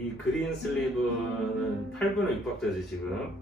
이 Green Sleeve는 8분의 6박자지 지금.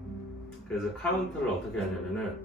그래서 카운트를 어떻게 하냐면은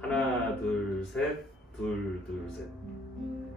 하나 둘 셋 둘 둘셋.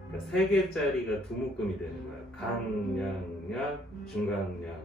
그러니까 세 개짜리가 두 묶음이 되는 거야. 강약약 중강약약.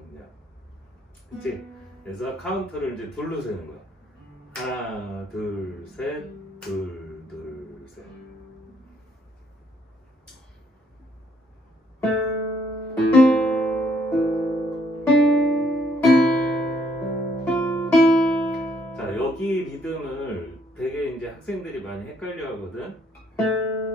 그치? 그래서 카운트를 이제 둘로 세는 거야. 하나 둘셋둘둘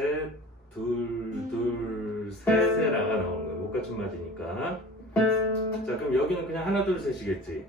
셋 둘 둘 셋에 라가 나오는 거야. 못 갖춘 맞으니까. 자 그럼 여기는 그냥 하나 둘 셋이겠지.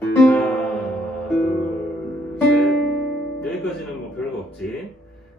하나 둘 셋. 여기까지는 뭐 별거 없지.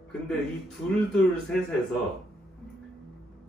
근데 이 둘 둘 셋에서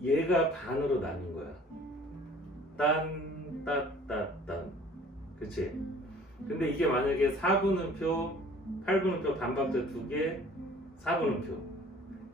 얘가 반으로 나뉜 거야. 딴, 따, 따, 딴. 그치? 근데 이게 만약에 4분음표, 8분음표 반박자 두 개, 4분음표.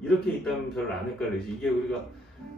이렇게 있다면 별로 안 헷갈리지. 이게 우리가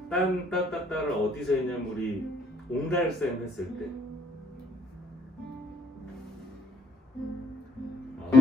딴, 따, 따, 따를 어디서 했냐면 우리 옹달샘 했을 때. 아.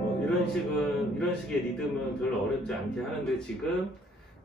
뭐 이런 식은 이런 식의 리듬은 별로 어렵지 않게 하는데 지금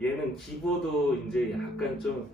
얘는 기보도 이제 약간 좀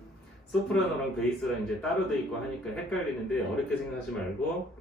소프라노랑 베이스랑 이제 따로 돼 있고 하니까 헷갈리는데 어렵게 생각하지 말고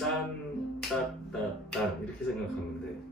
딴, 따, 따, 딴 이렇게 생각하면 돼.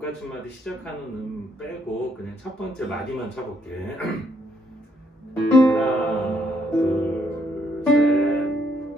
딴. 자, 목가춤 마디 시작하는 음 빼고 그냥 첫 번째 마디만 쳐볼게. 하나, 둘, 셋.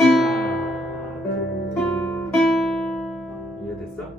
하나, 둘. 이해됐어?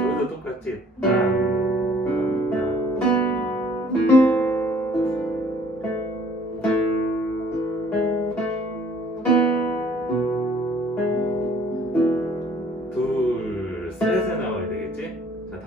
저기도 똑같지?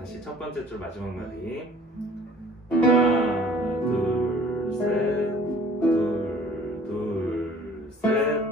다시 첫 번째 줄 마지막 마디. 하나, 둘, 셋, 둘, 둘, 셋.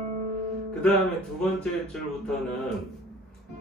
그 다음에 두 번째 줄부터는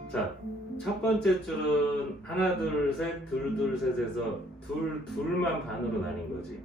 자, 첫 번째 줄은 하나, 둘, 셋, 둘, 둘, 셋에서 둘, 둘만 반으로 나뉜 거지.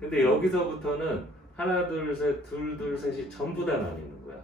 근데 여기서부터는 하나, 둘, 셋, 둘, 둘, 셋이 전부 다 나뉘는 거야.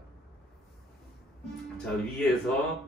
자, 위에서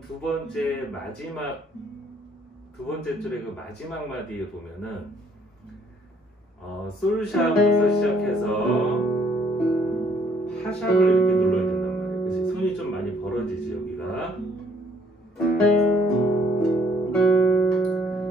두 번째 마지막 두 번째 줄의 그 마지막 마디에 보면은 어, 솔샵부터 시작해서 파샵을 이렇게 눌러야 된단 말이에요. 그래서 손이 좀 많이 벌어지지 여기가.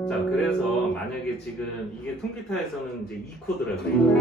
자 그래서 만약에 지금 이게 통기타에서는 이제 E 코드라고 해요.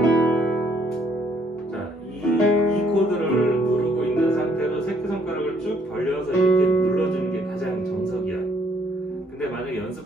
자이 이 코드를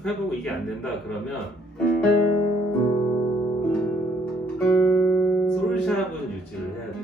연습해보고 이게 안 된다 그러면 솔샵은 유지를 해야 돼.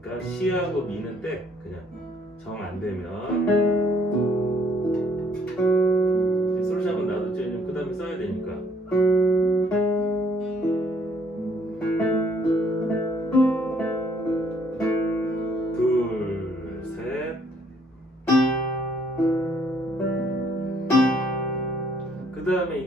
그러니까 시하고 미는 때 그냥 정 안 되면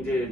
이제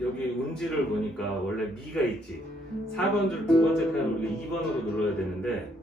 여기 운지를 보니까 원래 미가 있지. 4번 줄 두 번째 칸을 우리가 2번으로 눌러야 되는데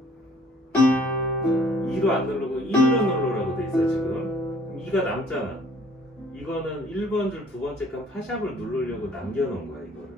2로 안 누르고 1로 누르라고 돼 있어 지금. 그럼 2가 남잖아. 이거는 1번 줄 두 번째 칸 파샵을 누르려고 남겨놓은 거야 이거를.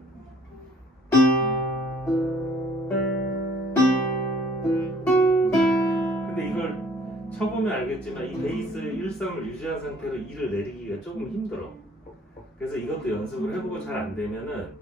근데 이걸 쳐보면 알겠지만 이 베이스 1, 3을 유지한 상태로 2를 내리기가 조금 힘들어. 그래서 이것도 연습을 해보고 잘 안 되면은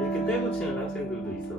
이렇게 떼고 치는 학생들도 있어.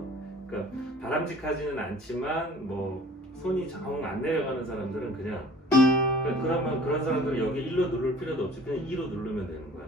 그러니까 바람직하지는 않지만 뭐 손이 정 안 내려가는 사람들은 그냥 그러니까 그러면 그런 사람들은 여기 1로 누를 필요도 없이 그냥 2로 누르면 되는 거야.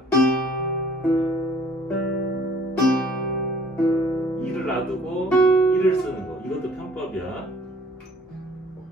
2를 놔두고 1을 쓰는 거. 이것도 편법이야.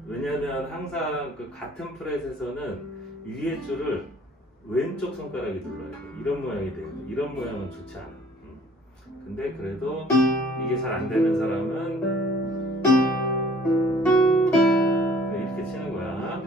왜냐하면 항상 그 같은 프렛에서는 위에 줄을 왼쪽 손가락이 눌러야 돼. 이런 모양이 돼요. 이런 모양은 좋지 않아. 음. 근데 그래도 이게 잘 안 되는 사람은 이렇게 치는 거야.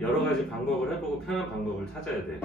여러 가지 방법을 해보고 편한 방법을 찾아야 돼.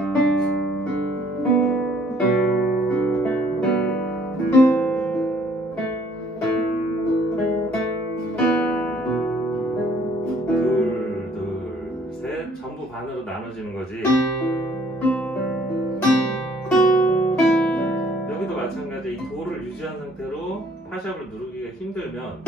거지. 여기도 마찬가지. 이 도를 유지한 상태로 파샵을 누르기가 힘들면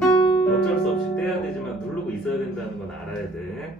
어쩔 수 없이 떼야 되지만 누르고 있어야 된다는 건 알아야 돼.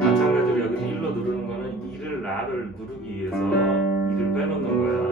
마찬가지로 여기서 1로 누르는 거는 2를 나를 누르기 위해서 2를 빼놓는 거야.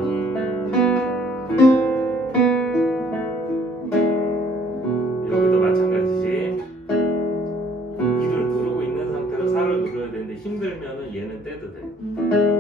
2를 누르고 있는 상태로